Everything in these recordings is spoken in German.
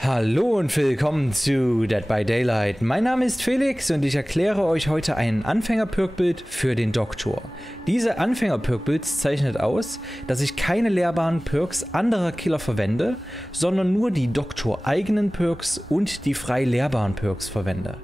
Hallo und willkommen zu Dead by Daylight. Mein Name ist Felix und ich erkläre euch heute ein Anfänger-Perk-Bild für den Doktor. Diese Anfänger-Perk-Bild zeichnet aus, dass ich keine lehrbaren Perks anderer Killer verwende, sondern nur die Doktor-eigenen Perks und die frei lehrbaren Perks verwende.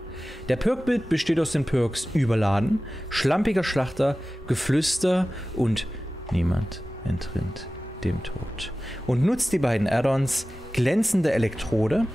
Der Perk-Bild besteht aus den Perks Überladen, Schlampiger Schlachter, Geflüster und Niemand entrinnt dem Tod. Und nutzt die beiden Add-ons glänzende Elektrode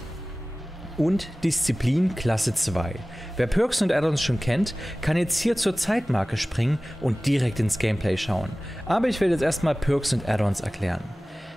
und Disziplin Klasse 2. Wer Perks und Addons schon kennt, kann jetzt hier zur Zeitmarke springen und direkt ins Gameplay schauen. Aber ich werde jetzt erstmal Perks und Addons erklären.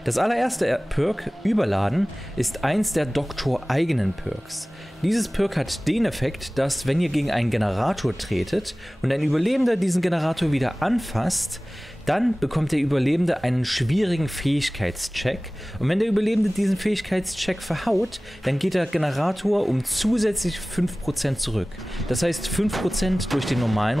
Das allererste Perk, Überladen, ist eins der Doktor-eigenen Perks. Dieses Perk hat den Effekt, dass wenn ihr gegen einen Generator tretet und ein Überlebender diesen Generator wieder anfasst, dann bekommt der Überlebende einen schwierigen Fähigkeitscheck und wenn der Überlebende diesen Fähigkeitscheck verhaut, dann geht der Generator um zusätzlich 5% zurück. Das heißt 5% durch den normalen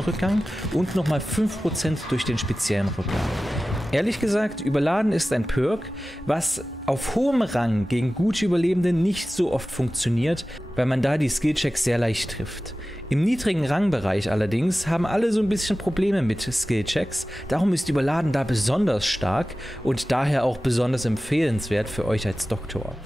Rückgang und nochmal 5% durch den speziellen Rückgang. Ehrlich gesagt, Überladen ist ein Perk, was auf hohem Rang gegen gute Überlebende nicht so oft funktioniert, weil man da die Skillchecks sehr leicht trifft. Im niedrigen Rangbereich allerdings haben alle so ein bisschen Probleme mit Skillchecks, darum ist Überladen da besonders stark und daher auch besonders empfehlenswert für euch als Doktor.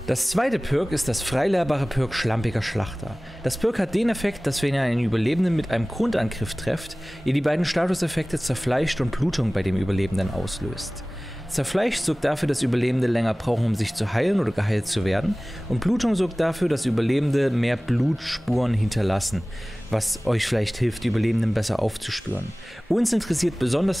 Das zweite Perk ist das freilehrbare Perk Schlampiger Schlachter. Das Perk hat den Effekt, dass wenn ihr einen Überlebenden mit einem Grundangriff trefft, ihr die beiden Statuseffekte Zerfleischt und Blutung bei dem Überlebenden auslöst. Zerfleischt sorgt dafür, dass Überlebende länger brauchen, um sich zu heilen oder geheilt zu werden. Und Blutung sorgt dafür, dass Überlebende mehr Blutspuren hinterlassen, was euch vielleicht hilft, die Überlebenden besser aufzuspüren. Uns interessiert besonders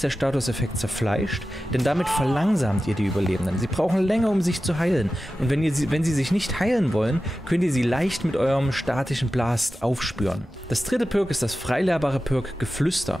der Statuseffekt Zerfleischt, denn damit verlangsamt ihr die Überlebenden. Sie brauchen länger, um sich zu heilen. Und wenn, ihr sie, wenn sie sich nicht heilen wollen, könnt ihr sie leicht mit eurem statischen Blast aufspüren. Das dritte Perk ist das freilehrbare Perk Geflüster.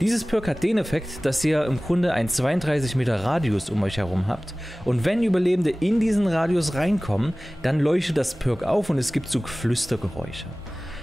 Dieses Perk hat den Effekt, dass ihr im Grunde einen 32 Meter Radius um euch herum habt und wenn Überlebende in diesen Radius reinkommen, dann leuchtet das Perk auf und es gibt so Flüstergeräusche.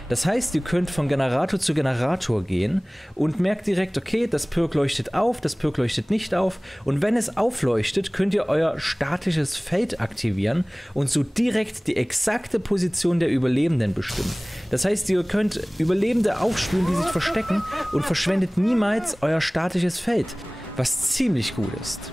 Das heißt, ihr könnt von Generator zu Generator gehen und merkt direkt, okay, das Perk leuchtet auf, das Perk leuchtet nicht auf und wenn es aufleuchtet, könnt ihr euer statisches Feld aktivieren und so direkt die exakte Position der Überlebenden bestimmen. Das heißt, ihr könnt Überlebende aufspüren, die sich verstecken und verschwendet niemals euer statisches Feld, was ziemlich gut ist.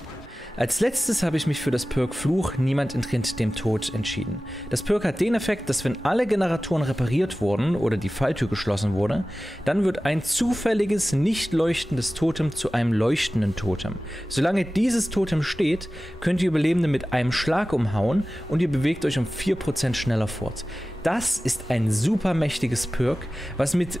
Als letztes habe ich mich für das Perk Fluch Niemand entrinnt dem Tod entschieden. Das Perk hat den Effekt, dass wenn alle Generatoren repariert wurden oder die Falltür geschlossen wurde, dann wird ein zufälliges, nicht leuchtendes Totem zu einem leuchtenden Totem. Solange dieses Totem steht, könnt ihr Überlebende mit einem Schlag umhauen und ihr bewegt euch um 4% schneller fort. Das ist ein super mächtiges Perk, was mit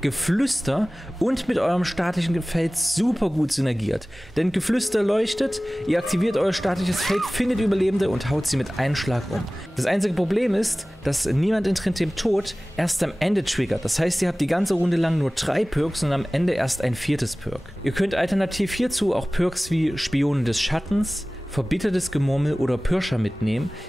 Geflüster und mit eurem statischen Feld super gut synergiert. Denn Geflüster leuchtet, ihr aktiviert euer statisches Feld, findet Überlebende und haut sie mit einem Schlag um. Das einzige Problem ist, dass niemand in dem Tod erst am Ende triggert. Das heißt, ihr habt die ganze Runde lang nur drei Perks und am Ende erst ein viertes Perk. Ihr könnt alternativ hierzu auch Perks wie Spionen des Schattens, verbittertes Gemurmel oder Pirscher mitnehmen,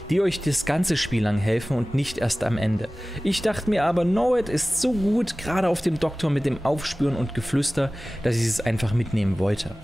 die euch das ganze Spiel lang helfen und nicht erst am Ende. Ich dachte mir aber, Knowit ist so gut, gerade auf dem Doktor mit dem Aufspüren und Geflüster, dass ich es einfach mitnehmen wollte.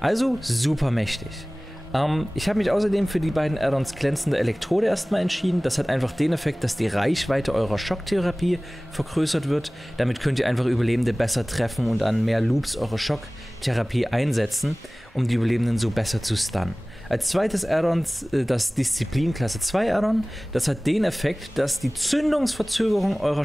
Also super mächtig. Ähm, ich habe mich außerdem für die beiden Add-ons glänzende Elektrode erstmal entschieden. Das hat einfach den Effekt, dass die Reichweite eurer Schocktherapie vergrößert wird. Damit könnt ihr einfach Überlebende besser treffen und an mehr Loops eure Schocktherapie einsetzen, um die Überlebenden so besser zu stunnen. Als zweites Addon äh, das Disziplin Klasse 2 Addon. Das hat den Effekt, dass die Zündungsverzögerung eurer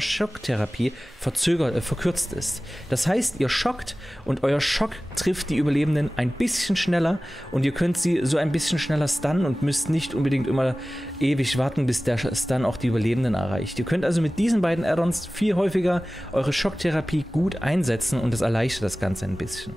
Schocktherapie verzögert, äh, verkürzt ist. Das heißt, ihr schockt und euer Schock trifft die Überlebenden ein bisschen schneller und ihr könnt sie so ein bisschen schneller stunnen und müsst nicht unbedingt immer ewig warten, bis der Stun auch die Überlebenden erreicht. Ihr könnt also mit diesen beiden Addons viel häufiger eure Schocktherapie gut einsetzen und das erleichtert das Ganze ein bisschen.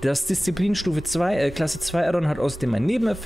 Das Disziplin Stufe 2, äh, Klasse 2 Addon hat außerdem einen Nebeneffekt,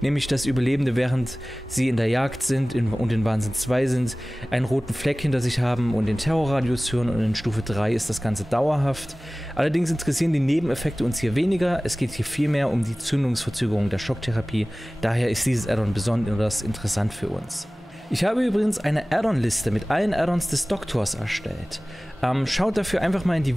nämlich dass Überlebende, während sie in der Jagd sind in, und in Wahnsinn 2 sind, einen roten Fleck hinter sich haben und den Terrorradius hören und in Stufe 3 ist das Ganze dauerhaft. Allerdings interessieren die Nebeneffekte uns hier weniger, es geht hier vielmehr um die Zündungsverzögerung der Schocktherapie, daher ist dieses Addon besonders interessant für uns. Ich habe übrigens eine Add-on-Liste mit allen Add-ons des Doktors erstellt. Ähm, schaut dafür einfach mal in die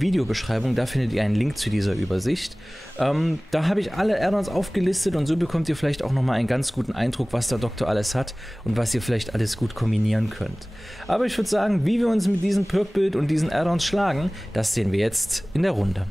Videobeschreibung, da findet ihr einen Link zu dieser Übersicht. Ähm, da habe ich alle Add-ons aufgelistet und so bekommt ihr vielleicht auch nochmal einen ganz guten Eindruck, was der Doktor alles hat und was ihr vielleicht alles gut kombinieren könnt. Aber ich würde sagen, wie wir uns mit diesem Perk-Bild und diesen Add-ons schlagen, das sehen wir jetzt in der Runde.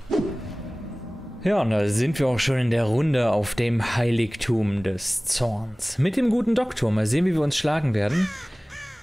Ja, und da sind wir auch schon in der Runde auf dem Heiligtum des Zorns. Mit dem guten Doktor. Mal sehen, wie wir uns schlagen werden.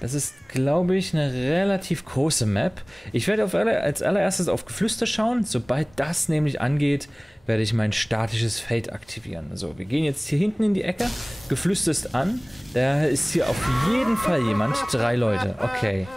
Das ist, glaube ich, eine relativ große Map. Ich werde alle, als allererstes auf Geflüster schauen. Sobald das nämlich angeht, werde ich mein statisches Feld aktivieren. So, wir gehen jetzt hier hinten in die Ecke. Geflüster ist an. Da ist hier auf jeden Fall jemand. Drei Leute. Okay.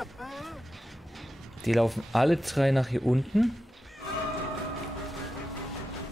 Die laufen alle drei nach hier unten.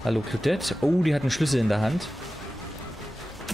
Hallo Claudette. Oh, die hat einen Schlüssel in der Hand.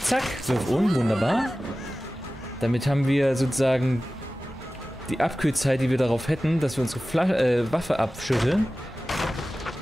Zack, so um, wunderbar. Damit haben wir sozusagen die Abkühlzeit, die wir darauf hätten, dass wir unsere Fla äh, Waffe abschütteln.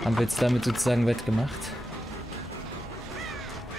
Haben wir jetzt damit sozusagen wettgemacht.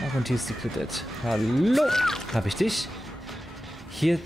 Ach, und hier ist die Claudette. Hallo! Habe ich dich? Hier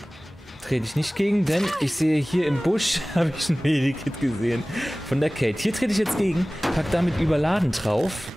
trete ich nicht gegen, denn ich sehe hier im Busch, habe ich ein Medikit gesehen von der Kate. Hier trete ich jetzt gegen, pack damit überladen drauf.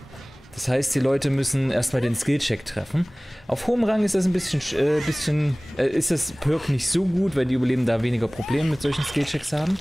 Das heißt, die Leute müssen erstmal den Skillcheck treffen. Auf hohem Rang ist das ein bisschen, äh, bisschen äh, ist das Perk nicht so gut, weil die Überleben da weniger Probleme mit solchen Skillchecks haben.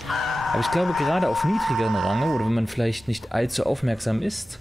Aber ich glaube, gerade auf niedrigeren Range oder wenn man vielleicht nicht allzu aufmerksam ist,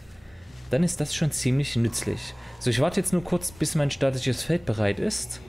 dann ist das schon ziemlich nützlich. So, ich warte jetzt nur kurz, bis mein statisches Feld bereit ist.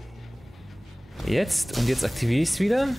Jetzt, und jetzt aktiviere ich es wieder.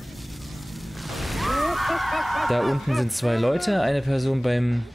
Da unten sind zwei Leute, eine Person beim,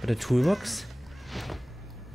bei der Toolbox.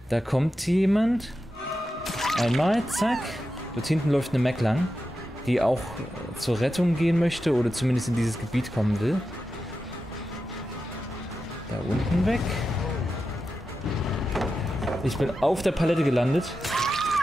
Da kommt jemand. Einmal, zack. Dort hinten läuft eine Mac lang, die auch zur Rettung gehen möchte oder zumindest in dieses Gebiet kommen will. Da unten weg. Ich bin auf der Palette gelandet,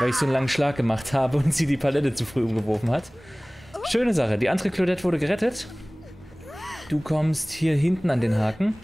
weil ich so einen langen Schlag gemacht habe und sie die Palette zu früh umgeworfen hat. Schöne Sache. Die andere Claudette wurde gerettet. Du kommst hier hinten an den Haken.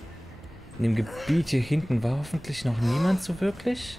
In dem Gebiet hier hinten war hoffentlich noch niemand so wirklich.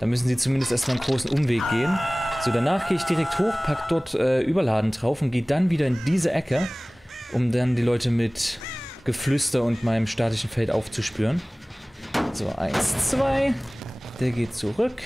Da müssen sie zumindest erstmal einen großen Umweg gehen. So, danach gehe ich direkt hoch, pack dort äh, Überladen drauf und gehe dann wieder in diese Ecke, um dann die Leute mit Geflüster und meinem statischen Feld aufzuspüren. So, eins, zwei. Der geht zurück.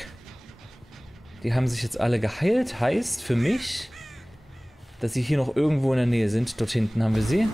Die haben sich jetzt alle geheilt. Heißt für mich, dass sie hier noch irgendwo in der Nähe sind. Dort hinten haben wir sie.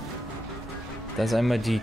Da ist einmal die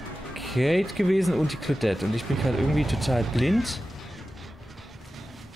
Kate gewesen und die Claudette. Und ich bin gerade irgendwie total blind.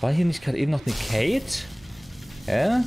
War hier nicht gerade eben noch eine Kate? Hä?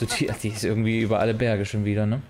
Die, die ist irgendwie über alle Berge schon wieder, ne?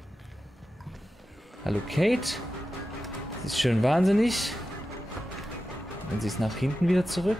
Hallo Kate. Sie ist schön wahnsinnig. Und sie ist nach hinten wieder zurück.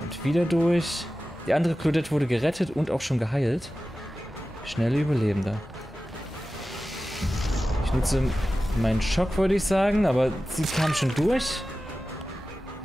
Und wieder durch. Die andere Claudette wurde gerettet und auch schon geheilt. Schnelle Überlebende. Ich nutze meinen Schock, würde ich sagen, aber sie kam schon durch.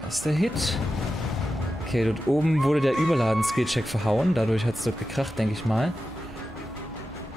Erster Hit. Okay, dort oben wurde der Überladen-Skillcheck verhauen. Dadurch hat es dort gekracht, denke ich mal.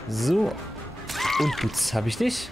So. Und gut, habe ich dich.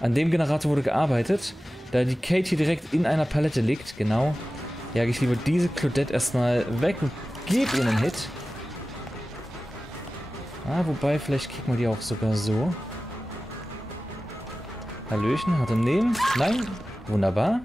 An dem Generator wurde gearbeitet. Da die Kate hier direkt in einer Palette liegt, genau, jage ich lieber diese Claudette erstmal weg und gebe ihr einen Hit. Ah, wobei, vielleicht kriegt man die auch sogar so. Hallöchen, hat er Nehmen? Nein? Wunderbar.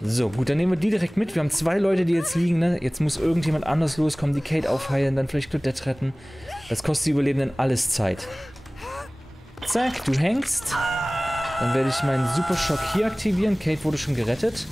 So, gut, dann nehmen wir die direkt mit. Wir haben zwei Leute, die jetzt liegen, ne? Jetzt muss irgendjemand anders loskommen, die Kate aufheilen, dann vielleicht Claudette retten. Das kostet die Überlebenden alles Zeit. Zack, du hängst. Dann werde ich meinen Super Schock hier aktivieren. Kate wurde schon gerettet.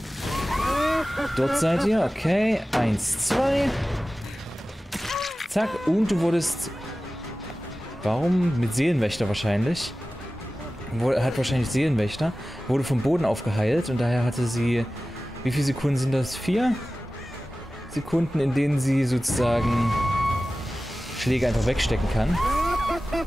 Dort seid ihr. Okay. Eins, zwei. Zack. Und du wurdest... Warum? Mit Seelenwächter wahrscheinlich hat wahrscheinlich Seelenwächter, wurde vom Boden aufgeheilt und daher hatte sie, wie viele Sekunden sind das? Vier Sekunden, in denen sie sozusagen Schläge einfach wegstecken kann.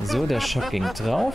So, der Schock ging drauf.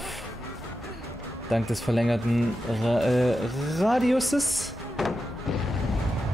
Dank des verlängerten Ra äh, Radiuses.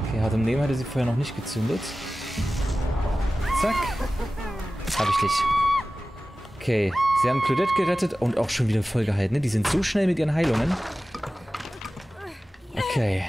Okay, hart im Nehmen hatte sie vorher noch nicht gezündet. Zack. Hab ich dich. Okay, sie haben Claudette gerettet und auch schon wieder voll gehalten. Ne? Die sind so schnell mit ihren Heilungen. Okay.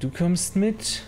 Du kommst mit.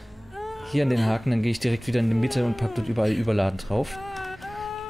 Hier an den Haken, dann gehe ich direkt wieder in die Mitte und pack dort überall Überladen drauf.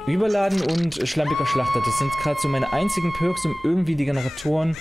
Überladen und schlampiger Schlachter. Das sind gerade so meine einzigen Perks, um irgendwie die Generatoren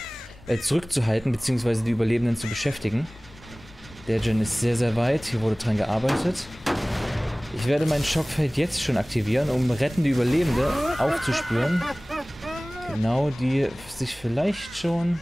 äh, zurückzuhalten, beziehungsweise die Überlebenden zu beschäftigen. Der Gen ist sehr, sehr weit. Hier wurde dran gearbeitet. Ich werde mein Schockfeld jetzt schon aktivieren, um rettende Überlebende aufzuspüren. Genau, die sich vielleicht schon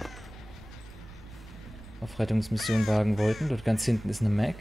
auf Rettungsmission wagen wollten. Dort ganz hinten ist eine Mac.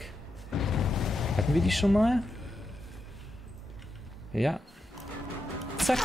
Hatten wir die schon mal? Ja. Zack.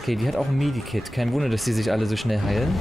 Okay, die hat auch ein Medikit. Kein Wunder, dass die sich alle so schnell heilen.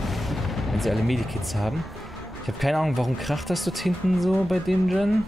Wenn sie alle Medikits haben. Ich habe keine Ahnung, warum kracht das dort hinten so bei dem Gen?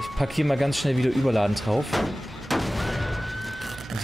Ich packe hier mal ganz schnell wieder Überladen drauf.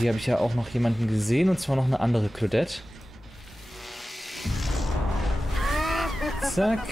Hier habe ich ja auch noch jemanden gesehen, und zwar noch eine andere Claudette. Zack.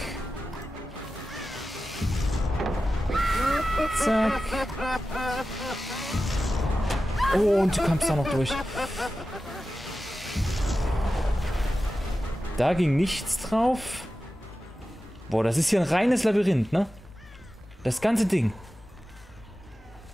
Zack. Oh, und du kommst da noch durch. Da ging nichts drauf. Boah, das ist hier ein reines Labyrinth, ne? Das ganze Ding.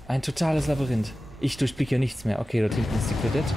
Ein totales Labyrinth. Ich durchblicke ja nichts mehr. Okay, dort hinten ist die Claudette.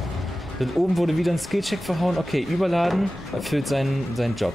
Dann oben wurde wieder ein Skillcheck verhauen. Okay, überladen. Erfüllt seinen, seinen Job.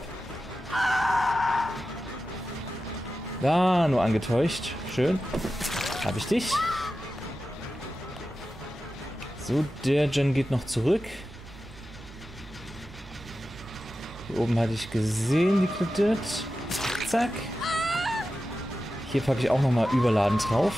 Da, nur angetäuscht. Schön. Habe ich dich. So, der Gen geht noch zurück. Hier oben hatte ich gesehen, die Claudette. Zack. Hier packe ich auch nochmal Überladen drauf.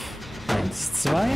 Eins, zwei.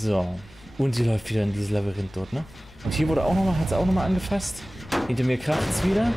So. Und sie läuft wieder in dieses Labyrinth dort, ne? Und hier wurde auch nochmal, hat sie auch nochmal angefasst. Hinter mir kracht es wieder.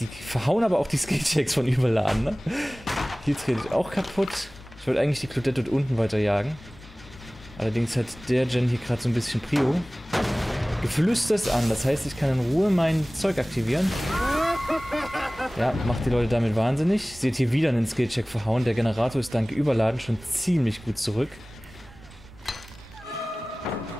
Die verhauen aber auch die Skillchecks von Überladen, ne? Hier trete ich auch kaputt. Ich wollte eigentlich die Claudette dort unten weiterjagen. Allerdings hat der Gen hier gerade so ein bisschen Prio. Geflüster ist an, das heißt, ich kann in Ruhe mein Zeug aktivieren. Ja, macht die Leute damit wahnsinnig. Seht hier wieder einen Skillcheck verhauen. Der Generator ist dank Überladen schon ziemlich gut zurück.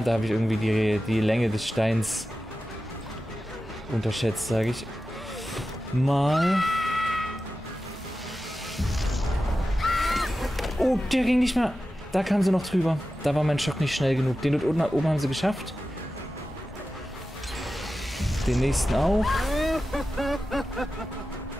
Da habe ich irgendwie die, die Länge des Steins unterschätzt, sage ich mal. Oh, der ging nicht mehr. Da kam sie noch drüber. Da war mein Schock nicht schnell genug. Den dort oben, oben haben sie geschafft. Den nächsten auch.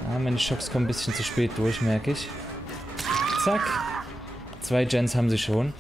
Ah, meine Schocks kommen ein bisschen zu spät durch, merke ich. Zack. Zwei Gens haben sie schon.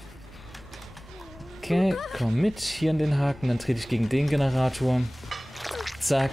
Okay, komm mit hier in den Haken. Dann trete ich gegen den Generator. Zack.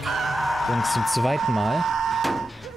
Und zum zweiten Mal.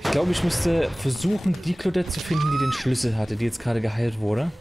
Ich glaube, ich müsste versuchen, die Claudette zu finden, die den Schlüssel hatte, die jetzt gerade geheilt wurde.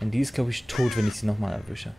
Denn die ist, glaube ich, tot, wenn ich sie nochmal erwische.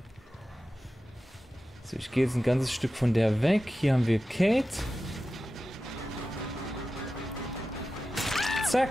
So, ich gehe jetzt ein ganzes Stück von der weg. Hier haben wir Kate. Zack.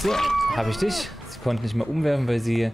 So, habe ich dich. Sie konnte nicht mehr umwerfen, weil sie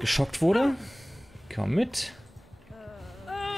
geschockt wurde. Komm mit.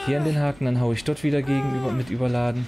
Hier an den Haken, dann haue ich dort wieder gegenüber mit überladen.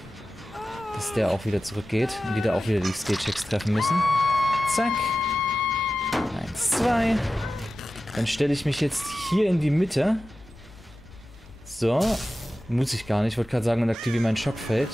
Dass der auch wieder zurückgeht und die da auch wieder die Skillchecks treffen müssen. Zack. Eins, zwei. Dann stelle ich mich jetzt hier in die Mitte. So. Muss ich gar nicht. Ich wollte gerade sagen, und aktiviere mein Schockfeld.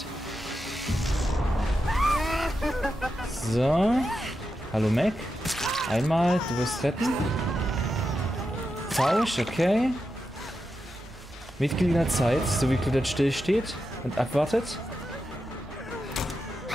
So. Hallo Mac. Einmal, du wirst retten. Tausch, okay. Mitglied Zeit, so wie Claudette still steht und abwartet.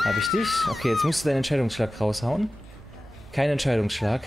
Habe ich dich? Okay, jetzt musst du deinen Entscheidungsschlag raushauen. Kein Entscheidungsschlag.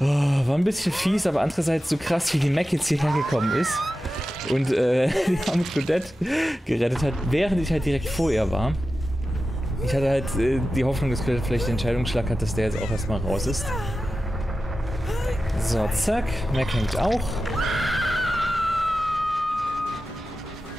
Oh, war ein bisschen fies, aber andererseits so krass, wie die Mac jetzt hierher gekommen ist. Und äh, die arme Claudette gerettet hat, während ich halt direkt vor ihr war. Ich hatte halt äh, die Hoffnung, dass Claudette vielleicht den Entscheidungsschlag hat, dass der jetzt auch erstmal raus ist. So, zack. Mac hängt auch.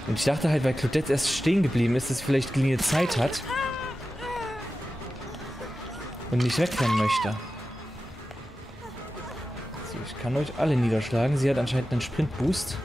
Und ich dachte halt, weil Claudette erst stehen geblieben ist, dass sie vielleicht geliehene Zeit hat. Und nicht wegrennen möchte. So, ich kann euch alle niederschlagen. Sie hat anscheinend einen Sprintboost.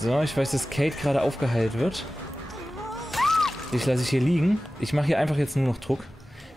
So, ich weiß, dass Kate gerade aufgeheilt wird. Ich lasse ich hier liegen. Ich mache hier einfach jetzt nur noch Druck.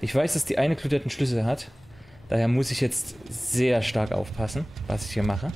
Ich weiß, dass die eine Claudette einen Schlüssel hat. Daher muss ich jetzt sehr stark aufpassen, was ich hier mache.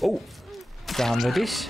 Oh, da haben wir dich.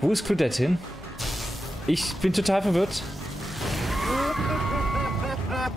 Wo ist Claudette hin? Ich bin total verwirrt.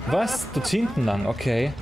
Was? Dort hinten lang, okay.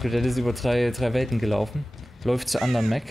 Claudette ist über drei, drei Welten gelaufen. Läuft zu anderen Mac.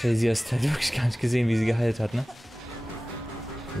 Hätte sie erst halt wirklich gar nicht gesehen, wie sie geheilt hat, ne?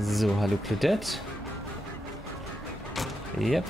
So, hallo Claudette. Yep.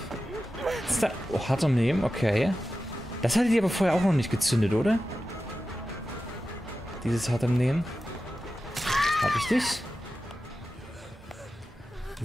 Da? Oh, hart am Nehmen, okay. Das hatte die aber vorher auch noch nicht gezündet, oder? Dieses hart am Nehmen. Hab ich dich?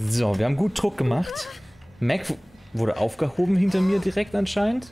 So, wir haben gut Druck gemacht. Mac wurde aufgehoben hinter mir direkt anscheinend.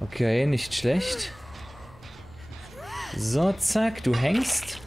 Okay, nicht schlecht. So, zack, du hängst.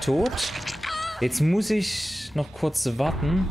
Tot. Jetzt muss ich noch kurz warten,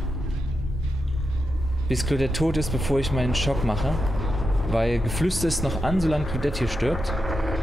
bis Claudette tot ist, bevor ich meinen Schock mache. Weil Geflüster ist noch an, solange Claudette hier stirbt.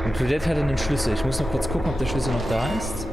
Und Claudette hatte einen Schlüssel. Ich muss noch kurz gucken, ob der Schlüssel noch da ist.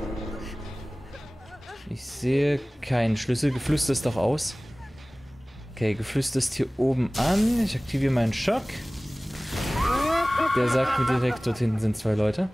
Ich sehe keinen Schlüssel. Geflüster ist doch aus. Okay, Geflüster ist hier oben an. Ich aktiviere meinen Schock. Der sagt mir direkt, dort hinten sind zwei Leute.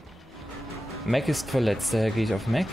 Mac ist verletzt, daher gehe ich auf Mac.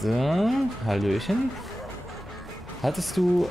So, Hallöchen. Hattest du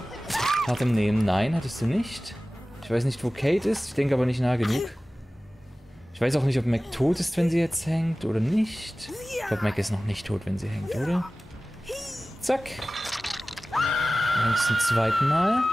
hart im Nehmen? Nein, hattest du nicht. Ich weiß nicht, wo Kate ist. Ich denke aber nicht nah genug. Ich weiß auch nicht, ob Mac tot ist, wenn sie jetzt hängt oder nicht. Ich glaube, Mac ist noch nicht tot, wenn sie hängt, oder? Zack. Dann zum zweiten Mal.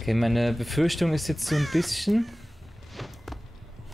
Okay, meine Befürchtung ist jetzt so ein bisschen...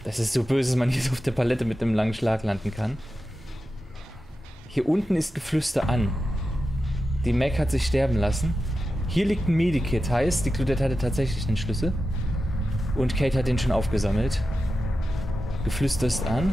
Das ist so böse, dass man hier so auf der Palette mit einem langen Schlag landen kann. Hier unten ist Geflüster an. Die Mac hat sich sterben lassen. Hier liegt ein Medikit, heißt, die Claudette hatte tatsächlich den Schlüssel. Und Kate hat den schon aufgesammelt. Geflüster ist an.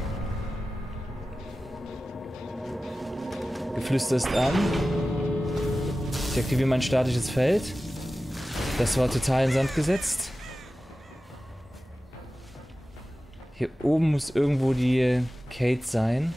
Geflüster ist an. Ich aktiviere mein statisches Feld. Das war total in Sand gesetzt. Hier oben muss irgendwo die Kate sein.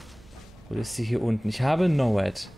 Oder ist sie hier unten? Ich habe Noad.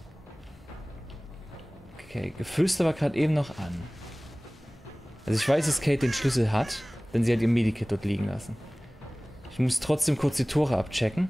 Okay, Geflüster war gerade eben noch an. Also ich weiß, dass Kate den Schlüssel hat, denn sie hat ihr Medikit dort liegen lassen. Ich muss trotzdem kurz die Tore abchecken.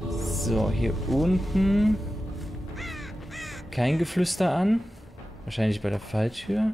So, hier unten. Kein Geflüster an. Wahrscheinlich bei der Falltür.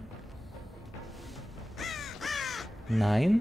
Nein.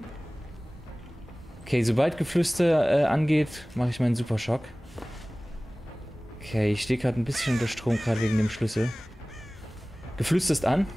Okay, sobald Geflüster äh, angeht, mache ich meinen Superschock. Okay, ich stehe gerade ein bisschen unter Strom, gerade wegen dem Schlüssel. Geflüster ist an.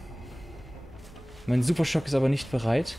Mein Superschock ist aber nicht bereit.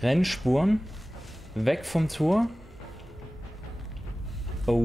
Rennspuren. Weg vom Tor. Oh,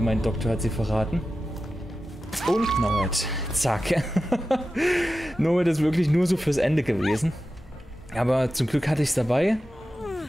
mein Doktor hat sie verraten. Und Norbert. Zack. Norbert ist wirklich nur so fürs Ende gewesen. Aber zum Glück hatte ich es dabei.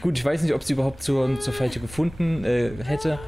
Gut, ich weiß nicht, ob sie überhaupt zur, zur Fährte gefunden äh, hätte.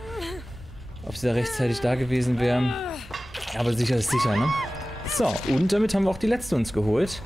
Ob sie da rechtzeitig da gewesen wäre. Aber sicher ist sicher, ne? So, und damit haben wir auch die letzte uns geholt.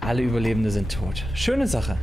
Alle Überlebende sind tot. Schöne Sache.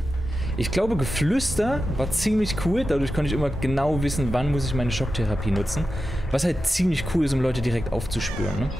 Ich glaube, Geflüster war ziemlich cool. Dadurch konnte ich immer genau wissen, wann muss ich meine Schocktherapie nutzen. Was halt ziemlich cool ist, um Leute direkt aufzuspüren. Ne?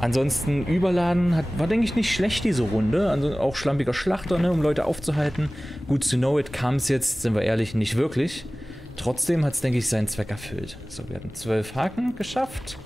Ansonsten Überladen hat, war, denke ich, nicht schlecht diese Runde. Also auch schlampiger Schlachter, ne, um Leute aufzuhalten. Gut to know it kam es jetzt, sind wir ehrlich, nicht wirklich. Trotzdem hat es, denke ich, seinen Zweck erfüllt. So, wir hatten zwölf Haken geschafft.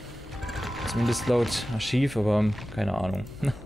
Zumindest laut Archiv, aber keine Ahnung.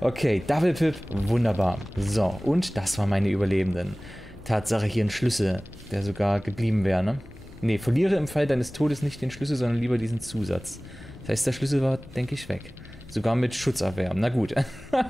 Okay, Double Pip, wunderbar. So, und das waren meine Überlebenden. Tatsache hier ein Schlüssel, der sogar geblieben wäre, ne? Ne, verliere im Fall deines Todes nicht den Schlüssel, sondern lieber diesen Zusatz. Das heißt, der Schlüssel war, denke ich, weg. Sogar mit Schutzabwehr. Na gut.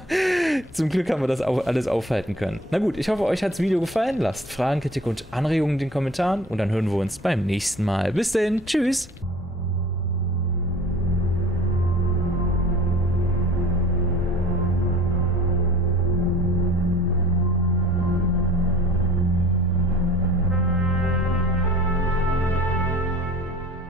Zum Glück haben wir das auch alles aufhalten können. Na gut, ich hoffe, euch hat das Video gefallen. Lasst Fragen, Kritik und Anregungen in den Kommentaren und dann hören wir uns beim nächsten Mal. Bis dahin, tschüss!